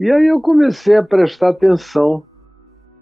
E aí eu comecei a prestar atenção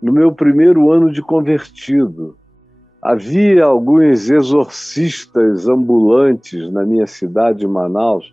no meu primeiro ano de convertido. Havia alguns exorcistas ambulantes na minha cidade, Manaus,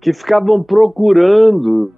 que ficavam procurando,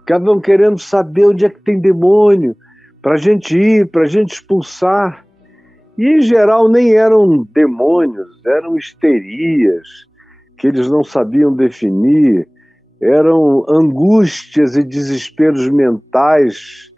ficavam querendo saber onde é que tem demônio, para a gente ir, para a gente expulsar. E, em geral, nem eram demônios, eram histerias que eles não sabiam definir, eram angústias e desesperos mentais,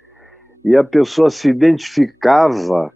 e a pessoa se identificava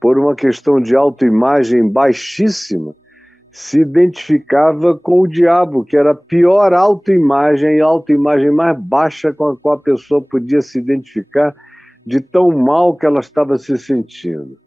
por uma questão de autoimagem baixíssima, se identificava com o diabo, que era a pior autoimagem e a autoimagem mais baixa com a qual a pessoa podia se identificar, de tão mal que ela estava se sentindo.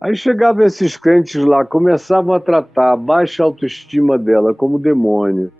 Aí chegavam esses crentes lá, começavam a tratar a baixa autoestima dela como demônio,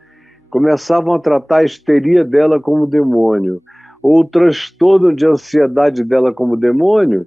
começavam a tratar a histeria dela como demônio, ou o transtorno de ansiedade dela como demônio,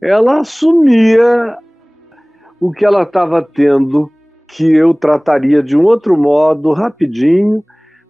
ela assumia o que ela estava tendo, que eu trataria de um outro modo, rapidinho,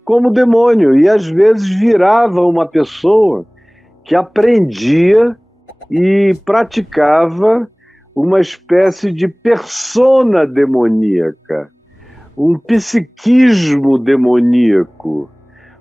como demônio. E às vezes virava uma pessoa que aprendia e praticava uma espécie de persona demoníaca, um psiquismo demoníaco,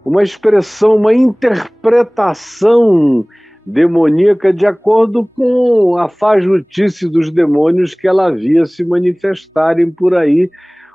uma expressão, uma interpretação demoníaca de acordo com a fajutice dos demônios que ela via se manifestarem por aí,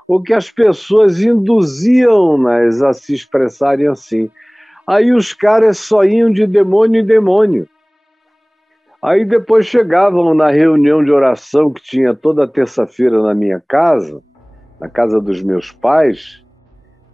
ou que as pessoas induziam-nas a se expressarem assim. Aí os caras só iam de demônio em demônio. Aí depois chegavam na reunião de oração que tinha toda terça-feira na minha casa, na casa dos meus pais,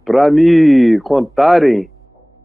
para me contarem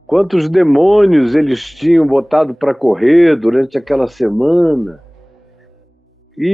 quantos demônios eles tinham botado para correr durante aquela semana. E,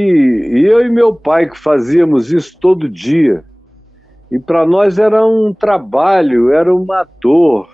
e, eu e meu pai que fazíamos isso todo dia. E para nós era um trabalho, era uma dor,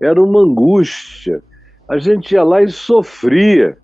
era uma angústia. A gente ia lá e sofria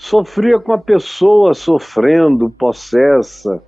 sofria com a pessoa sofrendo, possessa,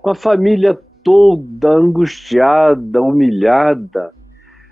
com a família toda angustiada, humilhada,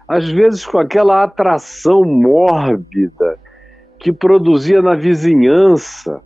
às vezes com aquela atração mórbida que produzia na vizinhança.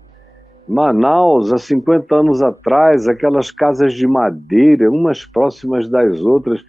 Manaus, há 50 anos atrás, aquelas casas de madeira, umas próximas das outras,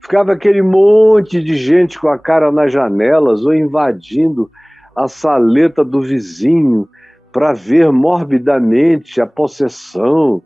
ficava aquele monte de gente com a cara nas janelas ou invadindo a saleta do vizinho, para ver morbidamente a possessão,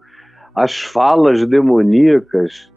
as falas demoníacas.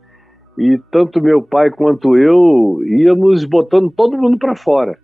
E tanto meu pai quanto eu íamos botando todo mundo para fora,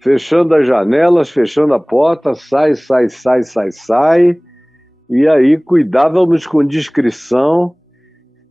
fechando as janelas, fechando a porta, sai, sai, sai, sai, sai. E aí cuidávamos com discrição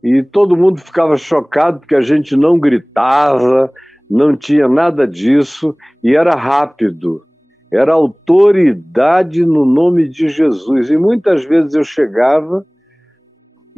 e todo mundo ficava chocado porque a gente não gritava, não tinha nada disso e era rápido era autoridade no nome de Jesus. E muitas vezes eu chegava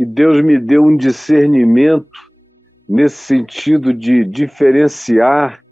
e Deus me deu um discernimento nesse sentido de diferenciar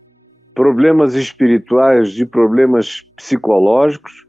problemas espirituais de problemas psicológicos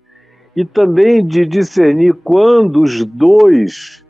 e também de discernir quando os dois,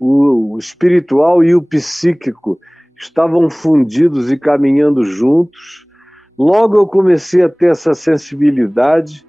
o espiritual e o psíquico, estavam fundidos e caminhando juntos. Logo eu comecei a ter essa sensibilidade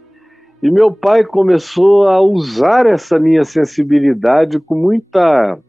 e meu pai começou a usar essa minha sensibilidade com muita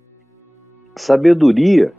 sabedoria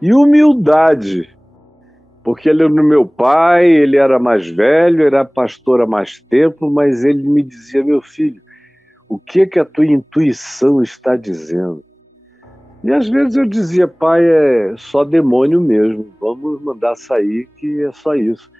e humildade, porque ele era meu pai, ele era mais velho, era pastor há mais tempo, mas ele me dizia, meu filho, o que que a tua intuição está dizendo? E às vezes eu dizia, pai, é só demônio mesmo, vamos mandar sair que é só isso.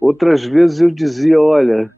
Outras vezes eu dizia: olha,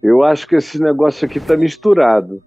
eu acho que esse negócio aqui está misturado.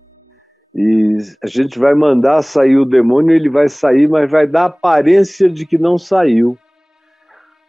E a gente vai mandar sair o demônio, ele vai sair, mas vai dar aparência de que não saiu.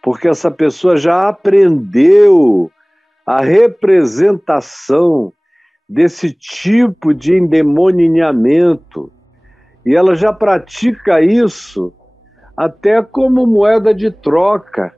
Porque essa pessoa já aprendeu a representação desse tipo de endemoninhamento. E ela já pratica isso até como moeda de troca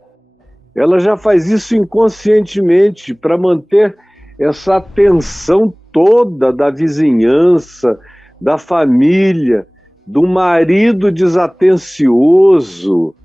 ela já faz isso inconscientemente para manter essa atenção toda da vizinhança, da família, do marido desatencioso,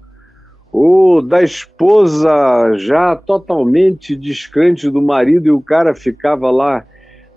ou da esposa já totalmente descrente do marido e o cara ficava lá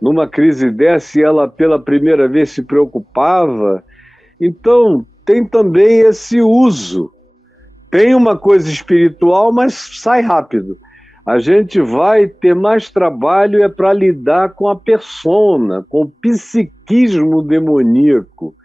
numa crise dessa e ela pela primeira vez se preocupava. Então, tem também esse uso. Tem uma coisa espiritual, mas sai rápido. A gente vai ter mais trabalho é para lidar com a persona, com o psiquismo demoníaco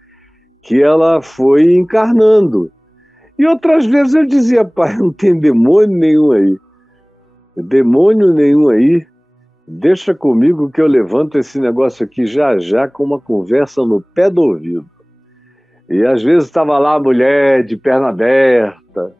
que ela foi encarnando. E outras vezes eu dizia, pai, não tem demônio nenhum aí. Demônio nenhum aí. Deixa comigo que eu levanto esse negócio aqui já já com uma conversa no pé do ouvido. E às vezes estava lá a mulher de perna aberta,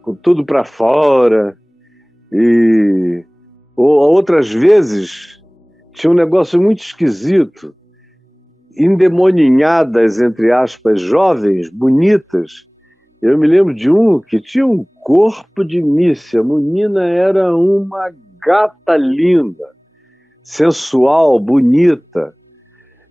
com tudo para fora. E ou, outras vezes tinha um negócio muito esquisito. Endemoninhadas, entre aspas, jovens, bonitas, eu me lembro de um que tinha um corpo de mícia. A menina era uma gata linda, sensual, bonita.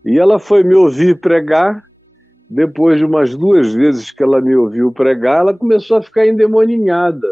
E ela foi me ouvir pregar. Depois de umas duas vezes que ela me ouviu pregar, ela começou a ficar endemoninhada.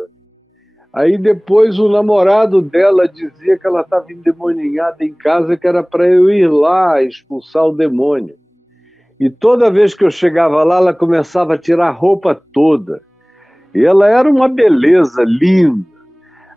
Aí depois o namorado dela dizia que ela estava endemoninhada em casa, que era para eu ir lá expulsar o demônio. E toda vez que eu chegava lá, ela começava a tirar a roupa toda. E ela era uma beleza linda.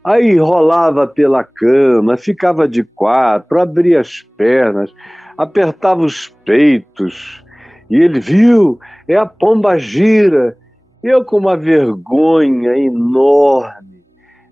Aí rolava pela cama, ficava de quatro, abria as pernas, apertava os peitos. E ele viu, é a pomba gira. Eu, com uma vergonha enorme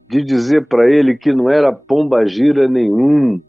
de dizer para ele que não era pomba gira nenhum,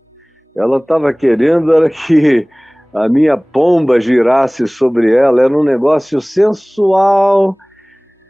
ela estava querendo era que a minha pomba girasse sobre ela, era um negócio sensual,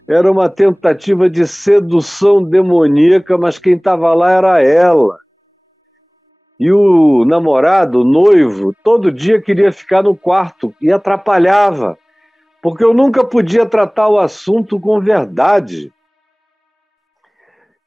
era uma tentativa de sedução demoníaca, mas quem estava lá era ela. E o namorado, o noivo, todo dia queria ficar no quarto e atrapalhava, porque eu nunca podia tratar o assunto com verdade.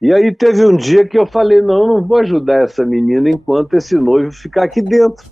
E aí teve um dia que eu falei: não, não vou ajudar essa menina enquanto esse noivo ficar aqui dentro.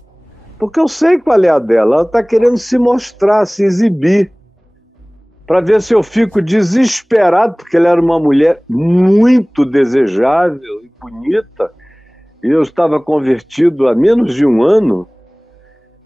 Porque eu sei qual é a dela. Ela está querendo se mostrar, se exibir. Para ver se eu fico desesperado, porque ela era uma mulher muito desejável e bonita. E eu estava convertido há menos de um ano.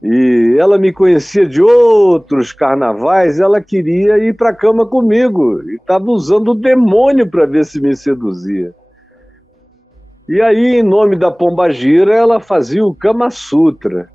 E ela me conhecia de outros carnavais, ela queria ir para a cama comigo. E estava usando o demônio para ver se me seduzia. E aí, em nome da Pombagira, ela fazia o Kama Sutra.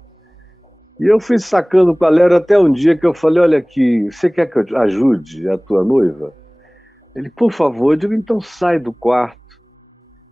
E eu fui sacando qual era até um dia que eu falei: Olha aqui, você quer que eu ajude a tua noiva? Ele, por favor, eu digo: então sai do quarto,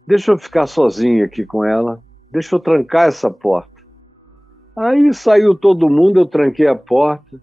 deixa eu ficar sozinho aqui com ela, deixa eu trancar essa porta. Aí saiu todo mundo, eu tranquei a porta,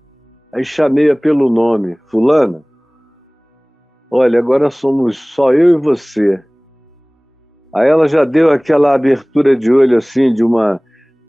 aí chamei-a pelo nome: Fulana, olha, agora somos só eu e você. Aí ela já deu aquela abertura de olho assim, de uma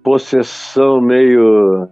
possessão meio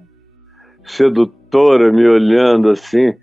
sedutora me olhando assim.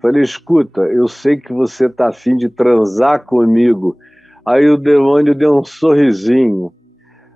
Falei, escuta, eu sei que você está afim de transar comigo. Aí o demônio deu um sorrisinho.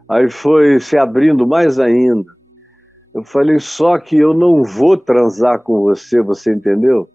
Aí foi se abrindo mais ainda. Eu falei, só que eu não vou transar com você, você entendeu?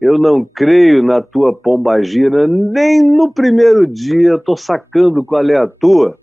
Eu não creio na tua pombagira, nem no primeiro dia, estou sacando qual é a tua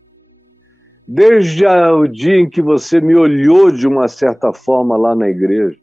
desde o dia em que você me olhou de uma certa forma lá na igreja.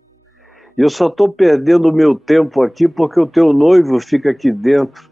E eu só estou perdendo o meu tempo aqui porque o teu noivo fica aqui dentro.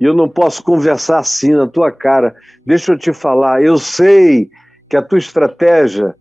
E eu não posso conversar assim na tua cara. Deixa eu te falar, eu sei que a tua estratégia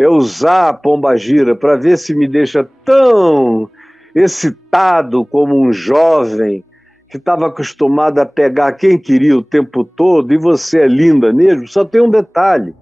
é usar a pomba gira para ver se me deixa tão excitado como um jovem que estava acostumada a pegar quem queria o tempo todo, e você é linda mesmo, só tem um detalhe.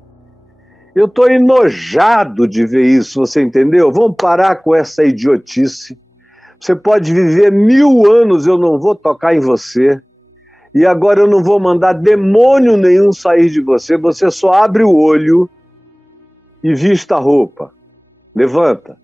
Eu estou enojado de ver isso, você entendeu? Vamos parar com essa idiotice. Você pode viver mil anos, eu não vou tocar em você. E agora eu não vou mandar demônio nenhum sair de você. Você só abre o olho e vista a roupa. Levanta.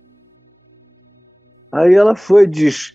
Aí ela foi des,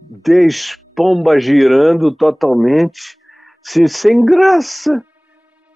des pomba girando totalmente, assim, sem graça.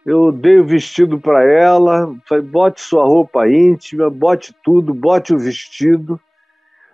Eu dei o vestido para ela, falei, bote sua roupa íntima, bote tudo, bote o vestido.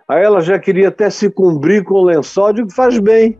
Aí ela já queria até se cobrir com o lençol, digo, faz bem.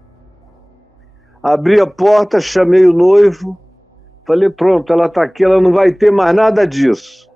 Abri a porta, chamei o noivo, falei: pronto, ela está aqui, ela não vai ter mais nada disso.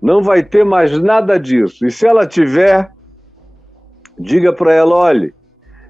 Não vai ter mais nada disso. E se ela tiver, diga para ela: olhe,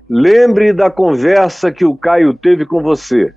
lembre da conversa que o Caio teve com você.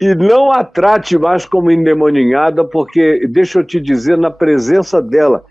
E não a trate mais como endemoninhada, porque, deixa eu te dizer, na presença dela,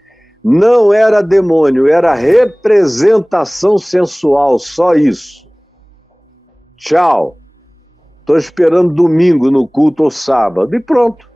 não era demônio, era representação sensual, só isso. Tchau. Estou esperando domingo no culto ou sábado. E pronto.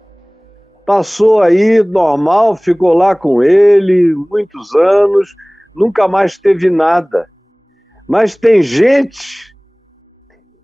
Passou aí, normal, ficou lá com ele muitos anos, nunca mais teve nada. Mas tem gente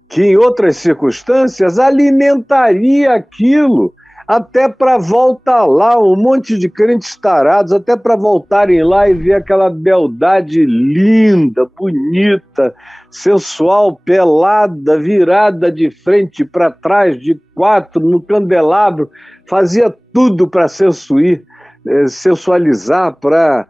que, em outras circunstâncias, alimentaria aquilo até para voltar lá, um monte de crentes tarados, até para voltarem lá e ver aquela beldade linda, bonita, sensual, pelada, virada de frente para trás, de quatro, no candelabro, fazia tudo para sensuir, eh, sensualizar, para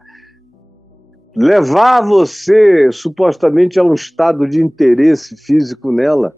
levar você supostamente a um estado de interesse físico nela.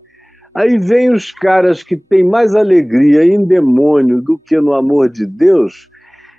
Aí vem os caras que têm mais alegria em demônio do que no amor de Deus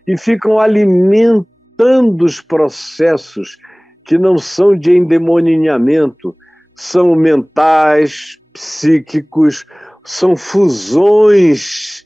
e ficam alimentando os processos que não são de endemoninhamento, são mentais, psíquicos, são fusões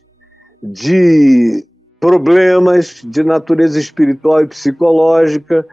de problemas de natureza espiritual e psicológica,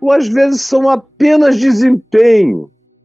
ou às vezes são apenas desempenho